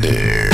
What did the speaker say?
de